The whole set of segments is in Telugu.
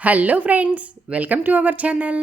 Hello friends welcome to our channel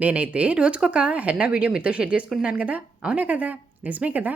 నేనైతే రోజుకొక హెన్నా వీడియో మీతో షేర్ చేసుకుంటున్నాను కదా? అవునా కదా? నిజమే కదా?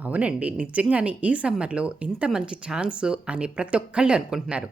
అవునండి. నిజంగానే ఈ సమ్మర్లో ఇంత మంచి ఛాన్స్ అని ప్రతి ఒక్కళ్ళు అనుకుంటున్నారు.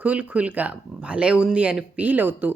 కూల్ కూల్గా భలే ఉంది అని ఫీల్ అవుతూ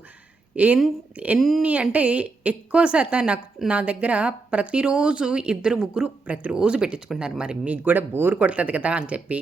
ఎన్ ఎన్ని అంటే ఎక్కువ శాతం నాకు నా దగ్గర ప్రతిరోజు ఇద్దరు ముగ్గురు ప్రతిరోజు పెట్టించుకుంటున్నారు. మరి మీకు కూడా బోర్ కొడుతుంది కదా అని చెప్పి.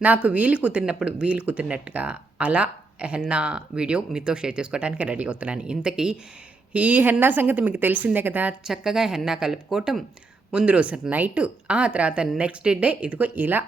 నాకు వీలు కుదిరినప్పుడు వీలు కుదిరినట్టుగా అలా హెన్నా వీడియో మీతో షేర్ చేసుకోవడానికి రెడీ అవుతున్నాను. ఇంతకీ ఈ హెన్నా సంగతి మీకు తెలిసిందే కదా? చక్కగా హెన్నా కలుపుకోవటం ముందు రోజు నైట్ ఆ తర్వాత నెక్స్ట్ డే ఇదిగో ఇలా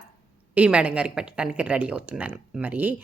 ఈ మేడం గారికి పెట్టడానికి రెడీ అవుతున్నాను. మరి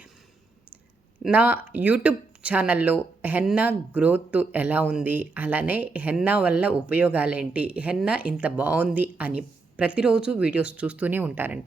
నా యూట్యూబ్ ఛానల్లో హెన్నా గ్రోత్ ఎలా ఉంది? అలానే హెన్నా వల్ల ఉపయోగాలేంటి? హెన్నా ఇంత బాగుంది అని ప్రతిరోజు వీడియోస్ చూస్తూనే ఉంటారంట.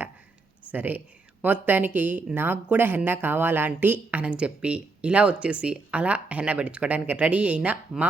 సరే మొత్తానికి నాకు కూడా హెన్న కావాలాంటి అని చెప్పి ఇలా వచ్చేసి అలా హెన్న పెట్టించుకోవడానికి రెడీ అయిన మా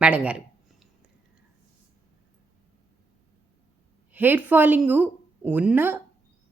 మేడం గారు. హెయిర్ ఫాలింగ్ ఉన్న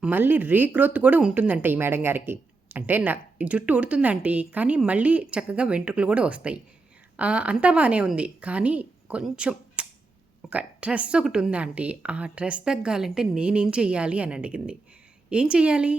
మళ్ళీ రీగ్రోత్ కూడా ఉంటుందంట ఈ మేడం గారికి. అంటే నా జుట్టు ఉడుతుందంటే కానీ మళ్ళీ చక్కగా వెంట్రుకలు కూడా వస్తాయి. అంతా బాగానే ఉంది కానీ కొంచెం ఒక ట్రెస్ ఒకటి ఉందా ఆంటీ? ఆ ట్రెస్ తగ్గాలంటే నేనేం చెయ్యాలి అని అడిగింది. ఏం చేయాలి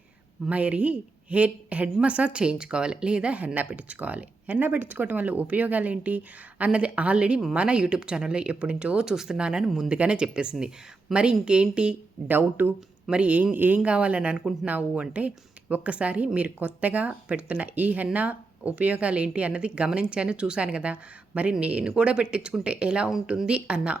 మరి హెడ్ హెడ్ మసాజ్ చేయించుకోవాలి లేదా హెన్న పెట్టించుకోవాలి. హెన్న పెట్టించుకోవటం వల్ల ఉపయోగాలు ఏంటి అన్నది ఆల్రెడీ మన యూట్యూబ్ ఛానల్లో ఎప్పటి నుంచో చూస్తున్నానని ముందుగానే చెప్పేసింది. మరి ఇంకేంటి? డౌటు? మరి ఏం ఏం కావాలని అనుకుంటున్నావు అంటే ఒక్కసారి మీరు కొత్తగా పెడుతున్న ఈ హెన్నా ఉపయోగాలు ఏంటి అన్నది గమనించాను చూశాను కదా. మరి నేను కూడా పెట్టించుకుంటే ఎలా ఉంటుంది అన్న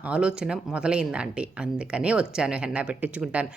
ఆలోచన మొదలైందా అంటే అందుకనే వచ్చాను హెన్నా పెట్టించుకుంటాను.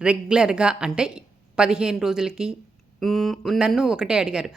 రెగ్యులర్గా అంటే పదిహేను రోజులకి నన్ను ఒకటే అడిగారు.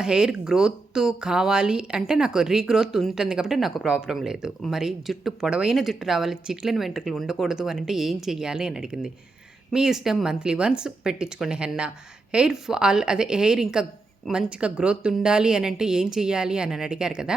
హెయిర్ గ్రోత్ కావాలి అంటే నాకు రీగ్రోత్ ఉంటుంది కాబట్టి నాకు ప్రాబ్లం లేదు. మరి జుట్టు పొడవైన జుట్టు రావాలి చిట్లని వెంట్రుకలు ఉండకూడదు అని అంటే ఏం చెయ్యాలి? అని అడిగింది. మీ ఇష్టం మంత్లీ వన్స్ పెట్టించుకోండి హెన్నా. హెయిర్ ఫాల్ అదే హెయిర్ ఇంకా మంచిగా గ్రోత్ ఉండాలి అని అంటే ఏం చెయ్యాలి అని అడిగారు కదా.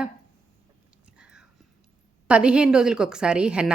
పదిహేను రోజులకు ఒకసారి హెన్న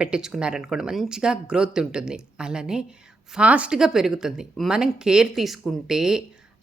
పెట్టించుకున్నారనుకోండి మంచిగా గ్రోత్ ఉంటుంది. అలానే ఫాస్ట్గా పెరుగుతుంది. మనం కేర్ తీసుకుంటే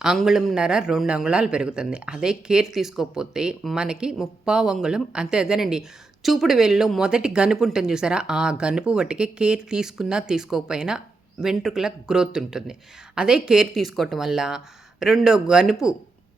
అంగుళంన్నర రెండు అంగుళాలు పెరుగుతుంది. అదే కేర్ తీసుకోకపోతే మనకి ముప్పావు అంగుళం అంతే అదేనండి. చూపుడు వేలులో మొదటి గనుపు ఉంటుంది చూసారా? ఆ గనుపు వట్టికే కేర్ తీసుకున్నా తీసుకోకపోయినా వెంట్రుకల గ్రోత్ ఉంటుంది. అదే కేర్ తీసుకోవటం వల్ల రెండో గనుపు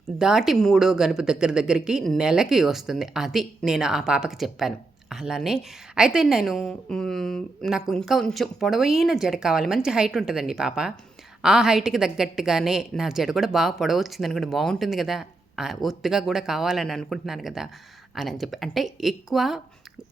దాటి మూడో గనుపు దగ్గర దగ్గరికి నెలకి వస్తుంది. అది నేను ఆ పాపకి చెప్పాను. అలానే అయితే నేను నాకు ఇంకా కొంచెం పొడవైన జడ కావాలి. మంచి హైట్ ఉంటుందండి పాప. ఆ హైట్కి తగ్గట్టుగానే నా జడ కూడా బాగా పొడవు వచ్చిందని కూడా బాగుంటుంది కదా. ఒత్తుగా కూడా కావాలని అనుకుంటున్నాను కదా అని అని చెప్పి. అంటే ఎక్కువ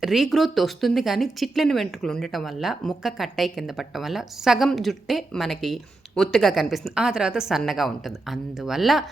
రీగ్రోత్ వస్తుంది కానీ చిట్లని వెంట్రుకలు ఉండటం వల్ల ముక్క కట్టయి కింద పట్టడం వల్ల సగం జుట్టే మనకి ఒత్తుగా కనిపిస్తుంది. ఆ తర్వాత సన్నగా ఉంటుంది. అందువల్ల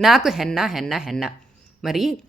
నాకు హెన్నా హెన్నా హెన్నా. మరి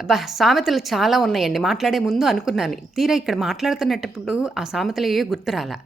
అబ్బా సామెతలు చాలా ఉన్నాయండి. మాట్లాడే ముందు అనుకున్నాను. తీరా ఇక్కడ మాట్లాడుతున్నప్పుడు ఆ సామెతలు ఏ గుర్తురాలా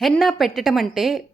హెన్నా పెట్టడం అంటే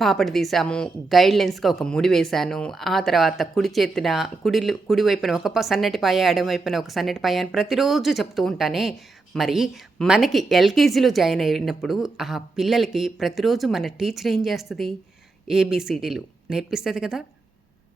పాపడి తీసాము గైడ్లైన్స్గా ఒక ముడి వేశాను ఆ తర్వాత కుడి చేతిన కుడి కుడి వైపున ఒక సన్నటి పాయ ఎడమ వైపున ఒక సన్నటి పాయ అని ప్రతిరోజు చెప్తూ ఉంటానే. మరి మనకి ఎల్కేజీలో జాయిన్ అయినప్పుడు ఆ పిల్లలకి ప్రతిరోజు మన టీచర్ ఏం చేస్తుంది? ఏబిసిడీలు నేర్పిస్తుంది కదా?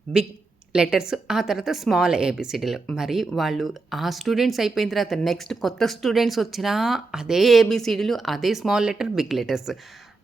బిగ్ లెటర్స్ ఆ తర్వాత స్మాల్ ఏబిసిడీలు మరి వాళ్ళు ఆ స్టూడెంట్స్ అయిపోయిన తర్వాత నెక్స్ట్ కొత్త స్టూడెంట్స్ వచ్చినా అదే ఏబిసిడీలు అదే స్మాల్ లెటర్ బిగ్ లెటర్స్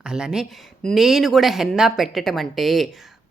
అలానే నేను కూడా హెన్నా పెట్టడం అంటే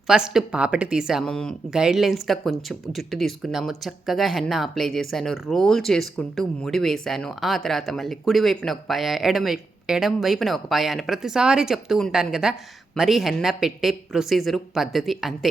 ఫస్ట్ పాపటి తీసాము గైడ్ లైన్స్గా కొంచెం జుట్టు తీసుకున్నాము చక్కగా హెన్నా అప్లై చేశాను రోల్ చేసుకుంటూ ముడి వేశాను ఆ తర్వాత మళ్ళీ కుడి వైపున ఒక పాయ ఎడమ ఎడం వైపున ఒక పాయ అని ప్రతిసారి చెప్తూ ఉంటాను కదా మరి హెన్నా పెట్టే ప్రొసీజరు పద్ధతి అంతే.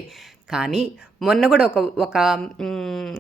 కానీ మొన్న కూడా ఒక ఒక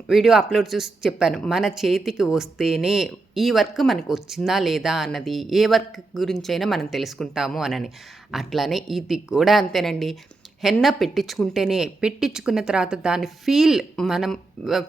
వీడియో అప్లోడ్ చూసి చెప్పాను. మన చేతికి వస్తేనే ఈ వర్క్ మనకు వచ్చిందా లేదా అన్నది ఏ వర్క్ గురించి అయినా మనం తెలుసుకుంటాము అనని. అట్లానే ఇది కూడా అంతేనండి. హెన్న పెట్టించుకుంటేనే పెట్టించుకున్న తర్వాత దాని ఫీల్ మనం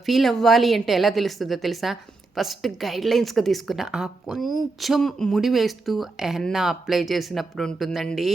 ఫీల్ అవ్వాలి అంటే ఎలా తెలుస్తుందో తెలుసా? ఫస్ట్ గైడ్లైన్స్గా తీసుకున్న ఆ కొంచెం ముడి వేస్తూ హెన్న అప్లై చేసినప్పుడు ఉంటుందండి.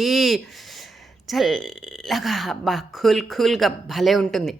చల్లగా బా కూల్ కూల్గా భలే ఉంటుంది.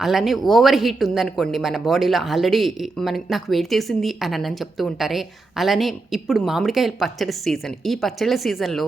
అలానే ఓవర్ హీట్ ఉందనుకోండి మన బాడీలో ఆల్రెడీ మన నాకు వేడి చేసింది అని అన్నని చెప్తూ ఉంటారే. అలానే ఇప్పుడు మామిడికాయలు పచ్చడి సీజన్. ఈ పచ్చళ్ళ సీజన్లో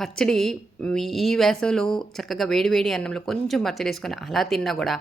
పచ్చడి ఈ వేసవిలో చక్కగా వేడి వేడి అన్నంలో కొంచెం పచ్చడి వేసుకొని అలా తిన్నా కూడా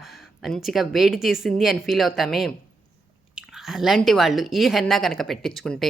మంచిగా వేడి చేసింది అని ఫీల్ అవుతామే. అలాంటి వాళ్ళు ఈ హెన్నా కనుక పెట్టించుకుంటే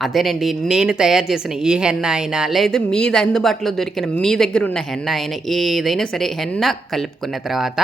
అదేనండి నేను తయారు చేసిన ఈ హెన్న అయినా లేదు మీ అందుబాటులో దొరికిన మీ దగ్గర ఉన్న హెన్న అయినా ఏదైనా సరే హెన్న కలుపుకున్న తర్వాత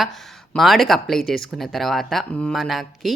మాడుకు అప్లై చేసుకున్న తర్వాత మనకి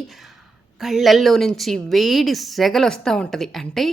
కళ్ళల్లో నుంచి వేడి సెగలు వస్తూ ఉంటుంది. అంటే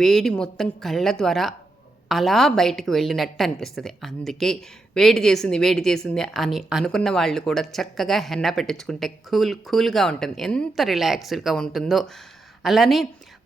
వేడి మొత్తం కళ్ళ ద్వారా అలా బయటకు వెళ్ళినట్టు అనిపిస్తుంది. అందుకే వేడి చేసింది వేడి చేసింది అని అనుకున్న వాళ్ళు కూడా చక్కగా హెన్న పెట్టించుకుంటే కూల్ కూల్గా ఉంటుంది. ఎంత రిలాక్స్డ్గా ఉంటుందో. అలానే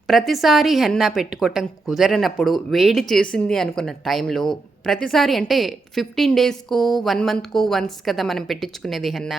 ప్రతిసారి హెన్నా పెట్టుకోవటం కుదరనప్పుడు వేడి చేసింది అనుకున్న టైంలో ప్రతిసారి అంటే ఫిఫ్టీన్ డేస్కో వన్ మంత్కో వన్స్ కదా మనం పెట్టించుకునేది హెన్నా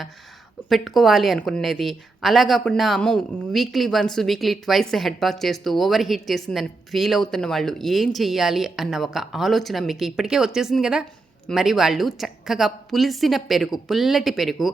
పెట్టుకోవాలి అనుకునేది. అలా కాకుండా అమ్మ weekly once weekly twice head bath చేస్తూ ఓవర్ హీట్ చేసిందని ఫీల్ అవుతున్న వాళ్ళు ఏం చెయ్యాలి అన్న ఒక ఆలోచన మీకు ఇప్పటికే వచ్చేసింది కదా? మరి వాళ్ళు చక్కగా పులిసిన పెరుగు పుల్లటి పెరుగు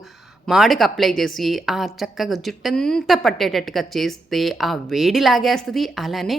మాడికి అప్లై చేసి ఆ చక్కగా జుట్టంతా పట్టేటట్టుగా చేస్తే ఆ వేడి లాగేస్తుంది. అలానే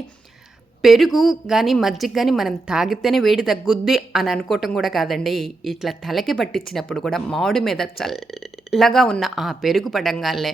పెరుగు కానీ మజ్జిగ కానీ మనం తాగితేనే వేడి తగ్గుద్ది అని అనుకోవటం కూడా కాదండి. ఇట్లా తలకి పట్టించినప్పుడు కూడా మామిడి మీద చల్లగా ఉన్న ఆ పెరుగు పడంగానే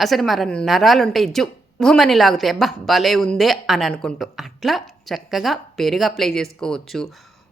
అసలు మన నరాలు ఉంటాయి జువ్వమని లాగుతాయి. అబ్బా భలే ఉందే అని అనుకుంటూ అట్లా చక్కగా పెరుగు అప్లై చేసుకోవచ్చు.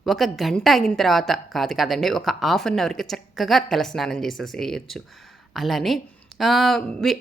ఒక గంట ఆగిన తర్వాత కాదు కాదండి ఒక హాఫ్ అన్ అవర్కి చక్కగా తలస్నానం చేసేసేయచ్చు. అలానే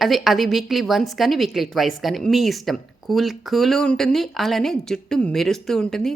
అది అది వీక్లీ వన్స్ కానీ వీక్లీ ట్వైస్ కానీ మీ ఇష్టం. కూల్ కూలు ఉంటుంది అలానే జుట్టు మెరుస్తూ ఉంటుంది.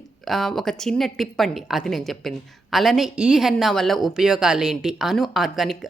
ఒక చిన్న టిప్ అండి అది నేను చెప్పింది. అలానే ఈ హెన్నా వల్ల ఉపయోగాలు ఏంటి? అను ఆర్గానిక్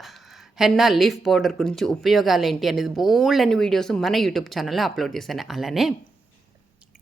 హెన్నా లీఫ్ పౌడర్ గురించి ఉపయోగాలు ఏంటి అనేది బోల్డ్ అని వీడియోస్ మన యూట్యూబ్ ఛానల్లో అప్లోడ్ చేశాను. అలానే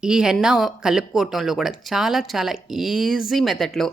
ఈ హెన్నా కలుపుకోవటంలో కూడా చాలా చాలా ఈజీ మెథడ్లో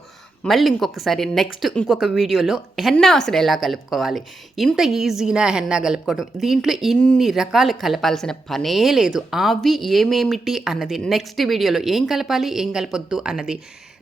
మళ్ళీ ఇంకొకసారి నెక్స్ట్ ఇంకొక వీడియోలో హెన్నా అసలు ఎలా కలుపుకోవాలి? ఇంత ఈజీనా హెన్నా కలుపుకోవడం దీంట్లో ఇన్ని రకాలు కలపాల్సిన పనే లేదు. అవి ఏమేమిటి అన్నది నెక్స్ట్ వీడియోలో ఏం కలపాలి ఏం కలపొద్దు అన్నది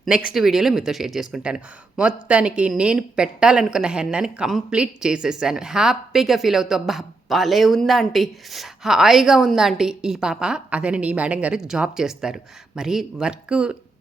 నెక్స్ట్ వీడియోలో మీతో షేర్ చేసుకుంటాను. మొత్తానికి నేను పెట్టాలనుకున్న హెన్నాని కంప్లీట్ చేసేసాను. హ్యాపీగా ఫీల్ అవుతూ అబ్బా భలే ఉందా ఆంటీ? హాయిగా ఉందా ఆంటీ? ఈ పాప అదేనండి ఈ మేడం గారు జాబ్ చేస్తారు. మరి వర్క్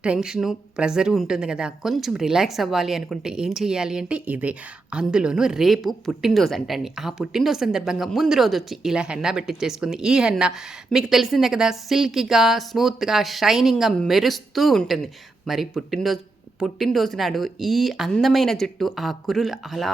టెన్షను ప్రెజర్ ఉంటుంది కదా. కొంచెం రిలాక్స్ అవ్వాలి అనుకుంటే ఏం చేయాలి అంటే ఇదే. అందులోనూ రేపు పుట్టినరోజు అంటండి. ఆ పుట్టినరోజు సందర్భంగా ముందు రోజు వచ్చి ఇలా హెన్నా పెట్టించేసుకుంది ఈ హెన్నా మీకు తెలిసిందే కదా సిల్కీగా స్మూత్గా షైనింగ్గా మెరుస్తూ ఉంటుంది. మరి పుట్టినరోజు పుట్టినరోజు నాడు ఈ అందమైన జుట్టు ఆ కురులు అలా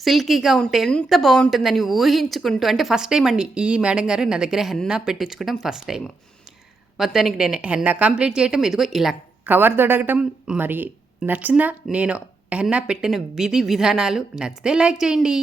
సిల్కీగా ఉంటే ఎంత బాగుంటుందని ఊహించుకుంటూ అంటే ఫస్ట్ టైం అండి ఈ మేడం గారు నా దగ్గర హెన్నా పెట్టించుకోవడం ఫస్ట్ టైము. మొత్తానికి నేను హెన్నా కంప్లీట్ చేయటం ఇదిగో ఇలా కవర్ దొడగటం మరి నచ్చిన నేను హెన్నా పెట్టిన విధి విధానాలు నచ్చితే లైక్ చేయండి.